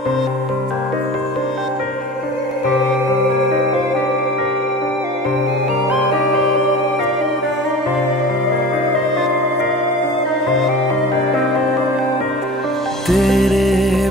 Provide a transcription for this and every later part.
तेरे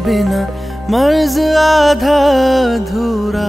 बिना मर्ज आधा अधूरा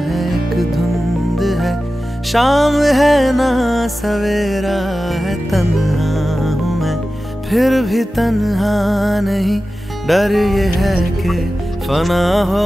है, एक धुंध है। शाम है ना, सवेरा है, तन्हा हूँ मैं। फिर भी तन्हा नहीं, डर ये है कि फना हो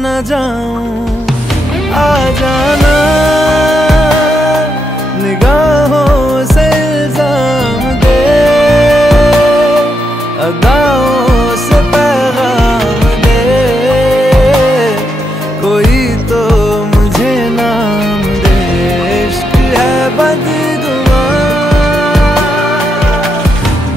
न जाऊँ। आ जा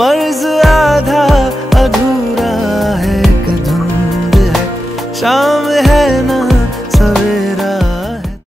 मर्ज आधा अधूरा है कदम है शाम है।